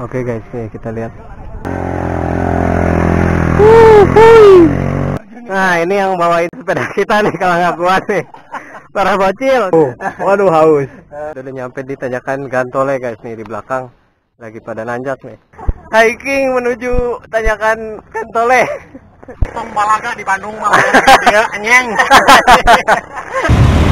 Oke guys, nih kita lihat. Nah, ini yang bawain sepeda kita nih kalau nggak kuat nih. Para bocil. Oh, waduh haus. Udah nyampe di tanjakan Gantole guys nih di belakang. Lagi pada nanjak nih. Hiking menuju tanjakan Gantole. Tong Balaga di Bandung malah dia anyeng.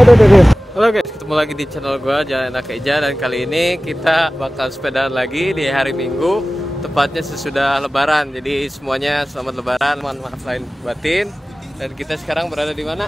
Aduh, aduh, aduh. Halo guys, ketemu lagi di channel gua Jalan Anak Eja dan kali ini kita bakal sepedaan lagi di hari Minggu tepatnya sesudah lebaran. Jadi semuanya selamat lebaran, mohon maaf lain batin. Dan kita sekarang berada di mana?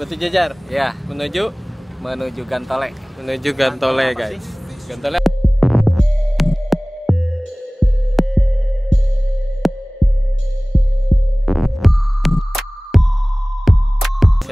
Batu Jajar. Ya, Menuju menuju Gantole. menuju Gantole guys. Gantole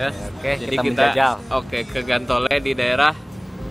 ya. Oke, Jadi kita kita menjajal. oke ke Gantole di daerah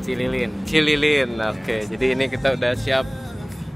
Cililin. Cililin. Oke, jadi ini kita udah siap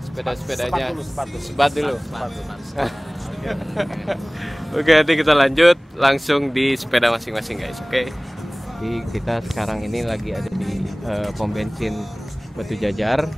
sepeda-sepedanya. Sepatu, sepatu. Sebat dulu. Oke, nanti kita lanjut langsung di sepeda masing-masing guys. Oke. Jadi kita sekarang ini lagi ada di eh, pom bensin Batu Jajar.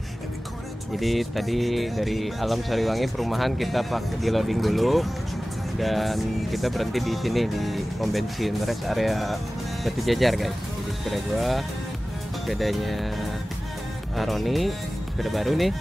Jadi tadi dari Alam Sariwangi perumahan kita pakai di loading dulu dan kita berhenti di sini di pom bensin rest area Batu Jajar guys. Jadi sepeda gua, sepedanya Aroni, sepeda baru nih,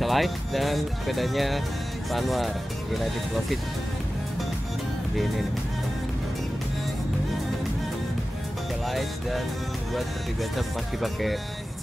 Slice dan sepedanya Pak Anwar United Lovis. Jadi ini nih. Slice dan buat seperti biasa masih pakai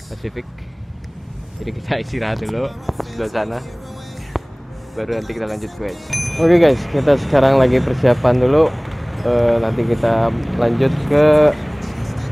Pacific. Jadi kita istirahat dulu sebelah sana. Baru nanti kita lanjut guys. Oke guys, kita sekarang lagi persiapan dulu. Eh, nanti kita lanjut ke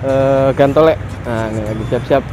eh, Gantole. Nah, ini lagi siap-siap.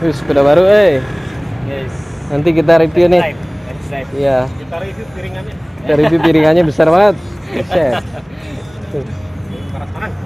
Wih, sepeda baru, eh. Yes. Nanti kita review nih. Let's. Iya, Kita review piringannya. kita review piringannya besar banget. Buset.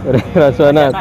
Beras banget.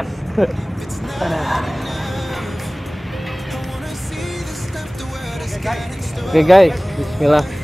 Oke guys, Bismillah.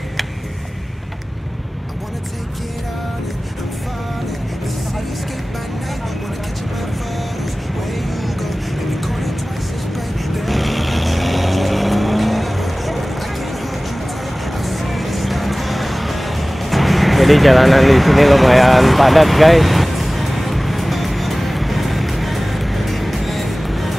Jadi jalanan di sini lumayan padat guys.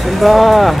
Sumpah.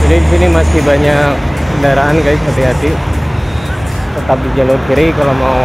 Jadi di sini masih banyak kendaraan guys, hati-hati. Tetap di jalur kiri kalau mau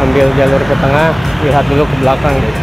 ambil jalur ke tengah, lihat dulu ke belakang guys.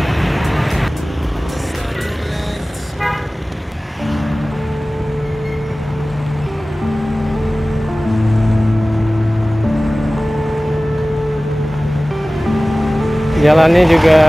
Jalannya juga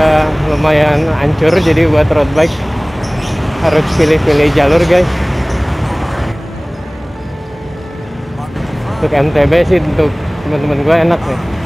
lumayan hancur jadi buat road bike harus pilih-pilih jalur guys. Untuk MTB sih untuk teman-teman gue enak nih.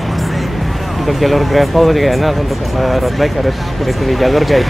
Untuk jalur gravel juga enak untuk eh, road bike harus pilih-pilih jalur guys.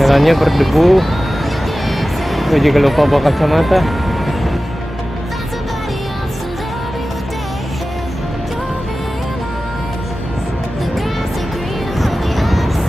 Jalannya berdebu. Gue juga lupa bawa kacamata.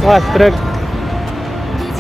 Wah, truk.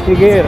Pikir.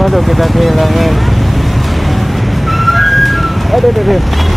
Waduh, kita kehilangan. Aduh, aduh, aduh.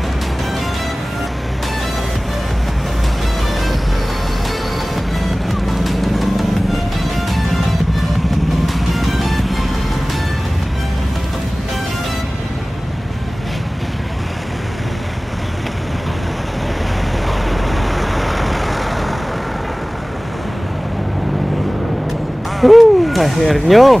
Akhirnya.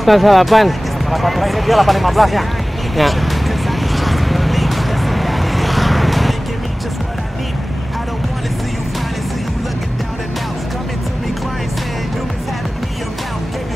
Setengah. Salah ini dia 815 nya. Ya.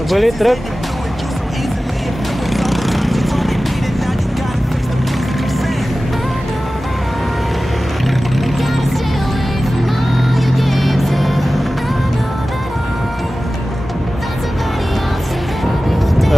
Beli truk.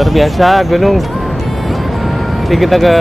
Luar biasa gunung. Nanti kita ke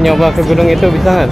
nyoba ke gunung itu bisa nggak?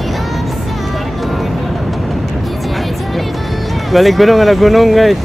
Balik gunung ada gunung guys.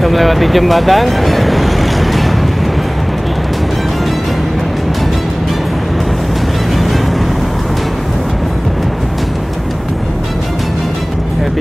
Kita melewati jembatan.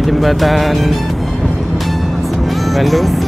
Jembatan Bandung.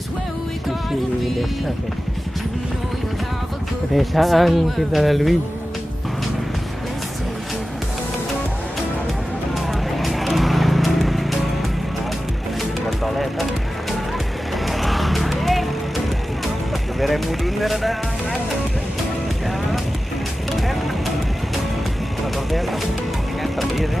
Tapi ya.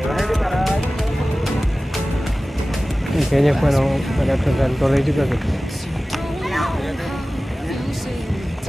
Gimana di para Ini kayaknya pada pada tergantole juga guys.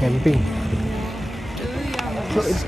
Camping. So, it's,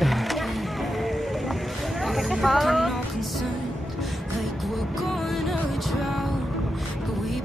all concerned, like we're gonna drown. But we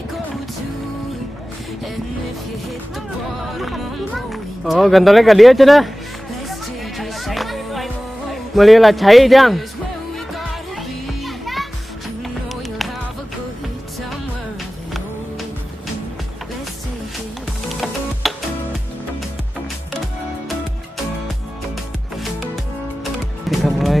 Kita mulai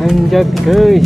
nanjak guys.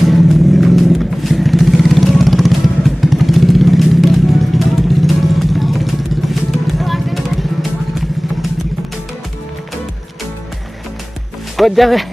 Jangan.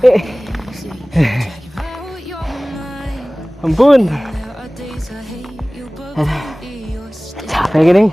Eh, ampun. Capek gini.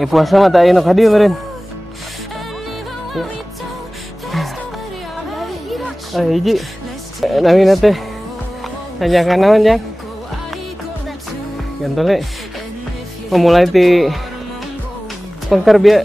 Ya puasa mata ayo nak hadir there. Ah hiji. Nami nate. Jang. go, I go too. Gantole. Memulai di pengkar biar.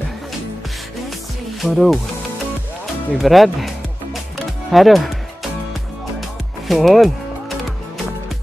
Waduh. Ini berat. Aduh. Nuhun.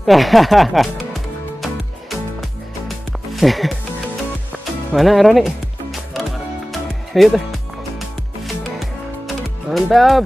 Mana Aroni? Ayo tuh. Mantap.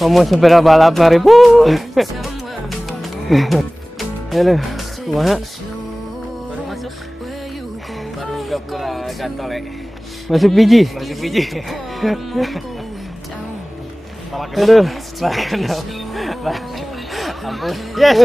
Kamu sepeda balap mari. Wuh. Somewhere Aduh, kumaha? Baru masuk? Baru gapura gantole. Masuk biji. Masuk biji. Aduh. Yes.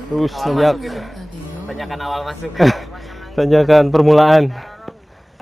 Terus sejak Tanyakan awal masuk. tanyakan permulaan.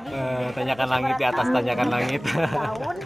Eh, tanyakan langit di atas tanyakan langit.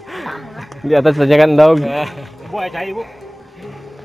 Di atas tanyakan. Bu ibu.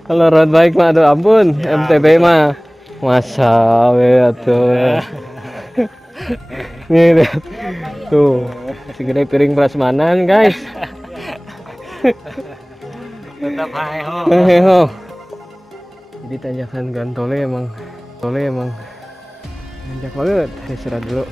Kalau road bike mah aduh ampun, MTB mah masa we atuh. nih lihat tuh segede piring prasmanan guys Tetap hayo. Heheho. Jadi tanjakan Gantole emang Gantole emang nanjak banget. Istirahat dulu.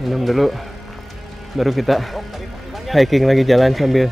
Minum dulu. Baru kita hiking lagi jalan sambil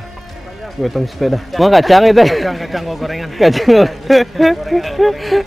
gotong sepeda. Mau kacang itu? Kacang-kacang gua gorengan. Kacang.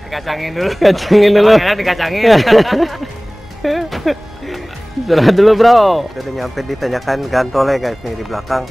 Kacangin dulu. Kacangin dulu. Dikacangin. Istirahat dulu, Bro. Udah nyampe di tanjakan Gantole guys nih di belakang.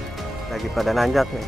Lagi pada nanjak nih.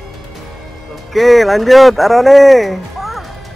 Oke, lanjut Arone.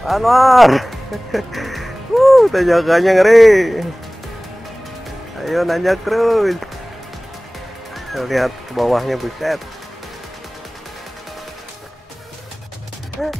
Anwar. uh, tanjakannya ngeri. Ayo nanjak terus. Lihat ke bawahnya buset.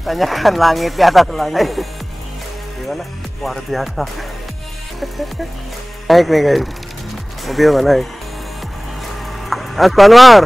Tanyakan langit di atas langit. Gimana? Luar biasa. naik nih guys. Mobil mana naik? Mas Panwar.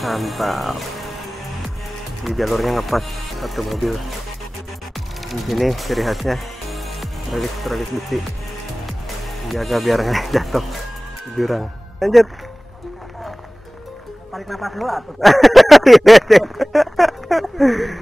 Mantap. Di jalurnya ngepas satu mobil. Di sini ciri khasnya tralis besi. Jaga biar nggak jatuh di jurang. Lanjut. Tarik nafas dulu atuh.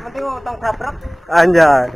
Nanti mau tong sabrak. Anjay.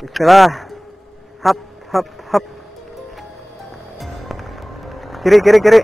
Bismillah. Hap, hap, hap. Kiri, kiri, kiri.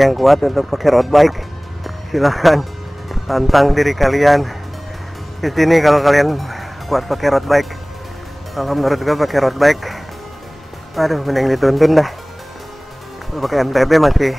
Yang kuat untuk pakai road bike, silahkan tantang diri kalian. Di sini kalau kalian kuat pakai road bike, kalau menurut gua pakai road bike, aduh mending dituntun dah. Kalau pakai MTB masih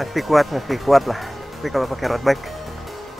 masih kuat, masih kuat lah. Tapi kalau pakai road bike,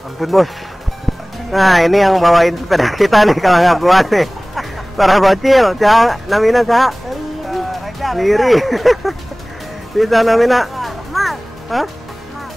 ampun bos. Nah ini yang bawain sepeda kita nih kalau nggak kuat nih. Para bocil, cah namina cah. Liri. Bisa namina. Hah?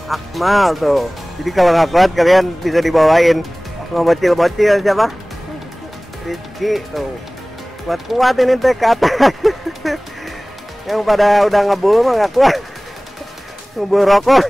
Akmal tuh. Jadi kalau nggak kuat kalian bisa dibawain sama bocil-bocil siapa? Rizky tuh. Kuat-kuat ini teh ke atas. yang pada udah ngebul mah nggak kuat. Ngebul rokok.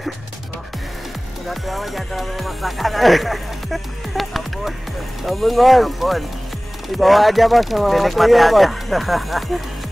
Udah tua mah jangan terlalu memaksakan. Ampun. Ampun bos. Ampun. Dibawa aja bos sama Dinikmati waktunya, aja. bos.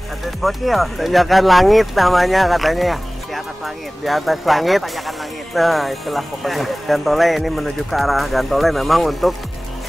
Atlet bocil Tanjakan langit namanya katanya ya. Di atas langit. Di atas langit. Tanjakan langit. Nah, itulah pokoknya. Gantole ini menuju ke arah Gantole memang untuk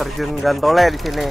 terjun Gantole di sini.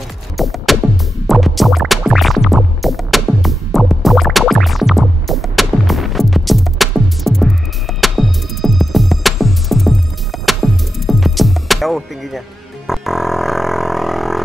Jauh tingginya.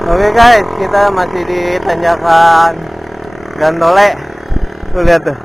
Oke guys, kita masih di tanjakan Gantole. Tuh lihat tuh.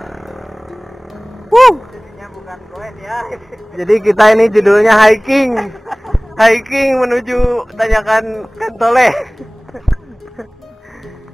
Wuh. Jadinya bukan goes ya. Jadi kita ini judulnya hiking. Hiking menuju tanjakan Kantole.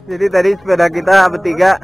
Jadi tadi sepeda kita bertiga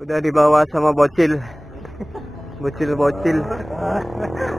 udah dibawa sama bocil. Bocil-bocil.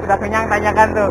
Udah kenyang tanyakan tuh.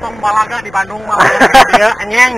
Tong balaga di Bandung mah. Dia anyeng.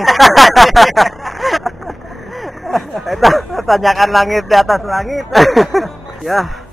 Eta tanjakan langit di atas langit. ya.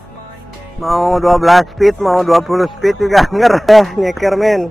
Mau 12 speed, mau 20 speed juga nger. Eh, nyeker men.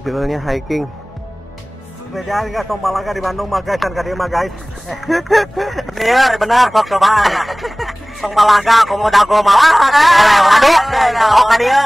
Judulnya hiking. Beda enggak tong balaga di Bandung mah guys kan ka dieu mah guys. Iya benar sok cobaan. Tong balaga komo dago malah. Waduh. Oh ka dieu.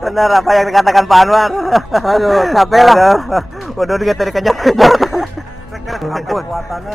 Benar apa yang dikatakan Pak Anwar. Aduh, capek lah. Waduh dia tadi kejap-kejap. Ampun.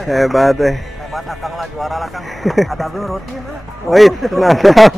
Hebat eh. Hebat akang lah juara lah kang. Ada dulu rutin lah. Wih, mantap.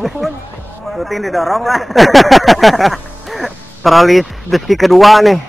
Rutin didorong lah. Teralis besi kedua nih.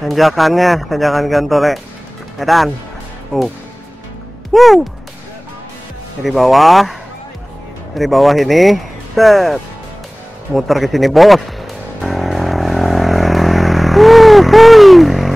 Tanjakannya, tanjakan Gantole. Medan. Uh. Wuh. Dari bawah. Dari bawah ini. Set. Muter ke sini, Bos. Wuh.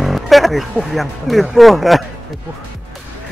Ripuh yang Ripuh.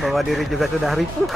Bawa diri juga sudah ripuh.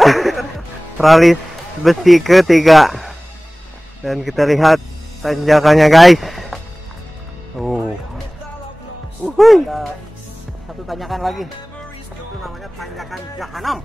Teralis besi ketiga. Dan kita lihat tanjakannya, guys. Uh. Uhuy. Satu tanyakan lagi. Itu namanya tanjakan jahanam.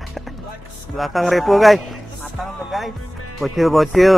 Belakang ripu, guys. Matang tuh guys. Bocil-bocil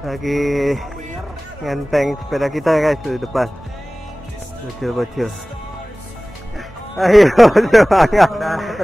lagi ngenteng sepeda kita ya guys di depan bocil-bocil ayo semangat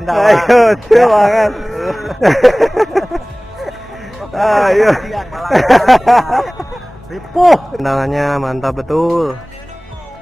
ayo semangat ayo. Ripuh. Tendangannya mantap betul.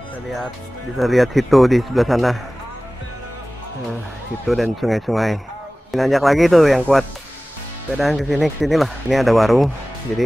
Bisa lihat bisa lihat situ di sebelah sana. Nah, situ dan sungai-sungai. Nanjak lagi tuh yang kuat. Sepedaan ke sini ke sini lah ini ada warung jadi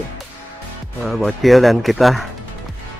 eh, bocil dan kita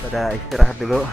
pada istirahat dulu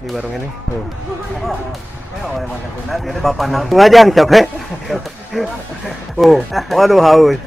di warung ini. Tuh. Ini bapak nang ngajang capek oh waduh haus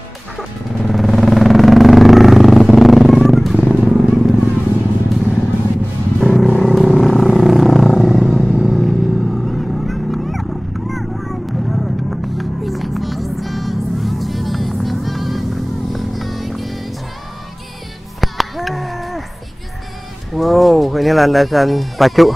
landasan pacu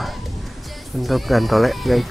untuk gantole, guys.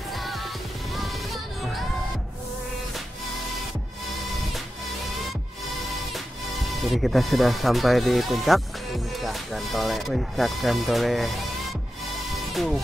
Jadi kita sudah sampai di puncak, puncak gantole puncak gantole. Uh.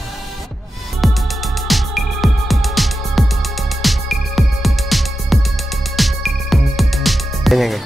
Guys.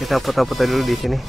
Kita foto-foto dulu di sini.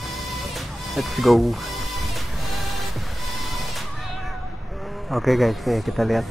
Let's go. Oke guys, nih kita lihat.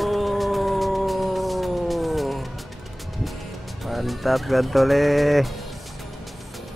Oh, mantap gantole.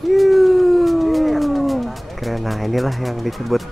Yuh. Keren. Nah inilah yang disebut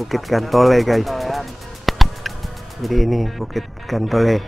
Bukit Gantole guys. Jadi ini Bukit Gantole.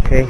Oke.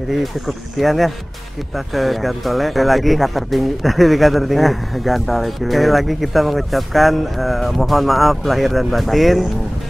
Jadi cukup sekian ya kita ke Iya. Gantole. Sekali lagi tingkat tertinggi sertifikat tertinggi. gantole Sekali lagi kita mengucapkan eh, mohon maaf lahir dan batin.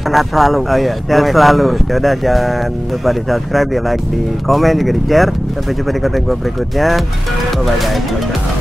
sehat selalu Oh iya, sehat selalu. Ya udah jangan lupa di subscribe, di like, di komen juga di share. Sampai jumpa di konten gua berikutnya. Bye bye guys. Ciao.